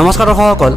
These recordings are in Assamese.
নমস্কাৰ দৰ্শকসকল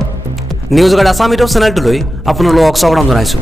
নিউজ গাৰ্ড আছাম ইউটিউব চেনেলটোলৈ আপোনালোকক স্বাগতম জনাইছোঁ।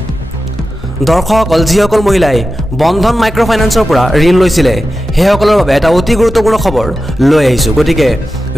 দৰ্শকসকল যিসকল মহিলাই বন্ধন মাইক্ৰ' ফাইনেন্সৰ পৰা ঋণ লৈছিলে সেইসকলৰ বাবে এটা অতি গুৰুত্বপূৰ্ণ খবৰ লৈ আহিছোঁ। গতিকে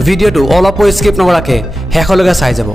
ভিডিঅ'টো অলপো স্কিপ নকৰাকৈ শেষলৈকে চাই যাব।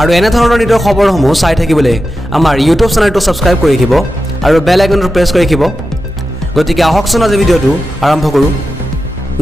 আৰু এনেধৰণৰ নিজৰ খবৰসমূহ চাই থাকিবলৈ আমাৰ ইউটিউব চেনেলটো ছাবস্ক্ৰাইব কৰি ৰাখিব আৰু বেল আইকনটো প্ৰেছ কৰি ৰাখিব। গতিকে আহকচোন আজি ভিডিঅ'টো আৰম্ভ কৰোঁ।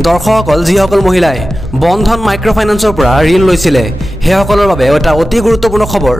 দৰ্শকসকল যিসকল মহিলাই বন্ধন মাইক্ৰ' ফাইনেন্সৰ পৰা ঋণ লৈছিলে সেইসকলৰ বাবে এটা অতি গুৰুত্বপূৰ্ণ খবৰ।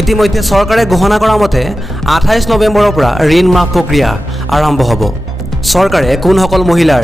ইতিমধ্যে চৰকাৰে ঘোষণা কৰা মতে আঠাইছ নৱেম্বৰৰ পৰা ঋণ মাফ প্ৰক্ৰিয়া আৰম্ভ হ'ব। চৰকাৰে কোনসকল মহিলাৰ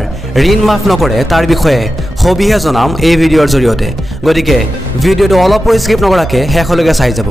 ঋণ মাফ নকৰে তাৰ বিষয়ে সবিহে জনাম এই ভিডিঅ'ৰ জৰিয়তে। গতিকে ভিডিঅ'টো অলপো স্কিপ নকৰাকৈ শেষলৈকে চাই যাব।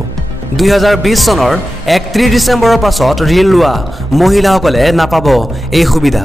দুহেজাৰ বিছ চনৰ একত্ৰিছ ডিচেম্বৰৰ পাছত ঋণ লোৱা মহিলাসকলে নাপাব এই সুবিধা।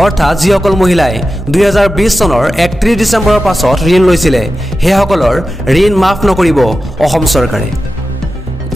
অৰ্থাৎ যিসকল মহিলাই দুহেজাৰ বিছ চনৰ একত্ৰিছ ডিচেম্বৰৰ পাছত ঋণ লৈছিলে সেইসকলৰ ঋণ মাফ নকৰিব অসম চৰকাৰে।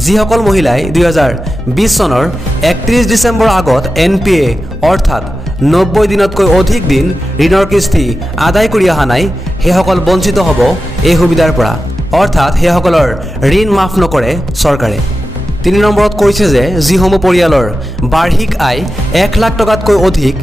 যিসকল মহিলাই দুহেজাৰ বিছ চনৰ একত্ৰিছ ডিচেম্বৰৰ আগত এন পি এ অৰ্থাৎ নব্বৈ দিনতকৈ অধিক দিন ঋণৰ কিস্তি আদায় কৰি অহা নাই সেইসকল বঞ্চিত হ'ব এই সুবিধাৰ পৰা। অৰ্থাৎ সেইসকলৰ ঋণ মাফ নকৰে চৰকাৰে। তিনি নম্বৰত কৈছে যে যিসমূহ পৰিয়ালৰ বাৰ্ষিক আয় এক লাখ টকাতকৈ অধিক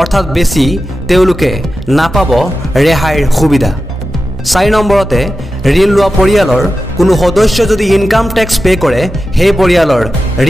অৰ্থাৎ বেছি তেওঁলোকে নাপাব ৰেহাইৰ সুবিধা। চাৰি নম্বৰতে ঋণ লোৱা পৰিয়ালৰ কোনো সদস্যই যদি ইনকাম টেক্স পে' কৰে সেই পৰিয়ালৰ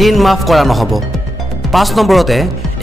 ঋণ মাফ কৰা নহ'ব। পাঁচ নম্বৰতে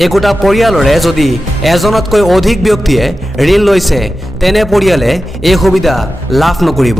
একোটা পৰিয়ালৰে যদি এজনতকৈ অধিক ব্যক্তিয়ে ঋণ লৈছে তেনে পৰিয়ালে এই সুবিধা লাভ নকৰিব।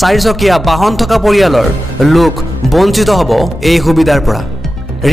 চাৰিচকীয়া বাহন থকা পৰিয়ালৰ লোক বঞ্চিত হ'ব এই সুবিধাৰ পৰা।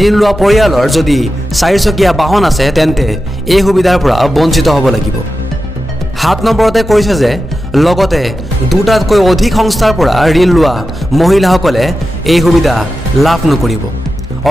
ঋণ লোৱা পৰিয়ালৰ যদি চাৰিচকীয়া বাহন আছে তেন্তে এই সুবিধাৰ পৰা বঞ্চিত হ'ব লাগিব। সাত নম্বৰতে কৈছে যে লগতে দুটাতকৈ অধিক সংস্থাৰ পৰা ঋণ লোৱা মহিলাসকলে এই সুবিধা লাভ নকৰিব।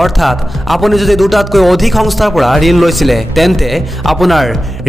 অৰ্থাৎ আপুনি যদি দুটাতকৈ অধিক সংস্থাৰ পৰা ঋণ লৈছিলে তেন্তে আপোনাৰ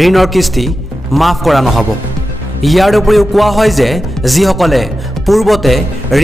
ঋণৰ কিস্তি মাফ কৰা নহ'ব। ইয়াৰ উপৰিও কোৱা হয় যে যিসকলে পূৰ্বতে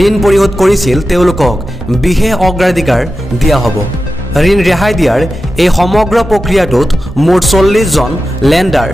ঋণ পৰিশোধ কৰিছিল তেওঁলোকক বিশেষ অগ্ৰাধিকাৰ দিয়া হ'ব। ঋণ ৰেহাই দিয়াৰ এই সমগ্ৰ প্ৰক্ৰিয়াটোত মুঠ চল্লিছজন লেণ্ডাৰ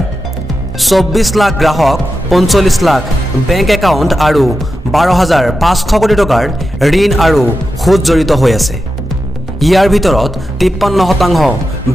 চৌব্বিছ লাখ গ্ৰাহক পঞ্চল্লিছ লাখ বেংক একাউণ্ট আৰু বাৰ হাজাৰ পাঁচশ কোটি টকাৰ ঋণ আৰু সুদ জড়িত হৈ আছে। ইয়াৰ ভিতৰত তিপ্পান্ন শতাংশ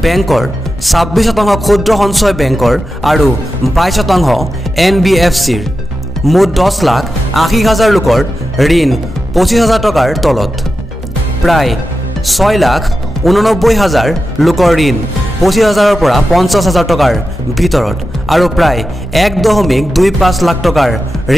বেংকৰ ছাব্বিছ শতাংশ ক্ষুদ্ৰ সঞ্চয় বেংকৰ আৰু বাইছ শতাংশ এন বি এফ চিৰ। মুঠ দহ লাখ আশী হাজাৰ লোকৰ ঋণ পঁচিছ হাজাৰ টকাৰ তলত। প্ৰায় ছয় লাখ ঊননব্বৈ হাজাৰ লোকৰ ঋণ পঁচিছ হাজাৰৰ পৰা পঞ্চাছ হাজাৰ টকাৰ ভিতৰত আৰু প্ৰায় এক দশমিক দুই পাঁচ লাখ টকাৰ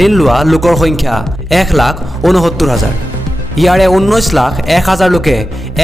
ঋণ লোৱা লোকৰ সংখ্যা এক লাখ ঊনসত্তৰ হাজাৰ। ইয়াৰে ঊনৈছ লাখ এক হাজাৰ লোকে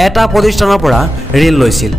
এটা প্ৰতিষ্ঠানৰ পৰা ঋণ লৈছিল।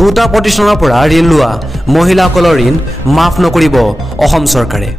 দুটা প্ৰতিষ্ঠানৰ পৰা ঋণ লোৱা মহিলাসকলৰ ঋণ মাফ নকৰিব অসম চৰকাৰে।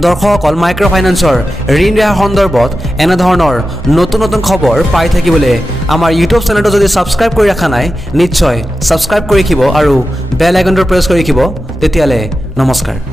দৰ্শকসকল মাইক্ৰ' ফাইনেন্সৰ ঋণ ৰেহাই সন্দৰ্ভত এনেধৰণৰ নতুন নতুন খবৰ পাই থাকিবলৈ আমাৰ ইউটিউব চেনেলটো যদি ছাবস্ক্ৰাইব কৰি ৰখা নাই নিশ্চয় ছাবস্ক্ৰাইব কৰি ৰাখিব আৰু বেল আইকনটো প্ৰেছ কৰি ৰাখিব। তেতিয়াহ'লে নমস্কাৰ।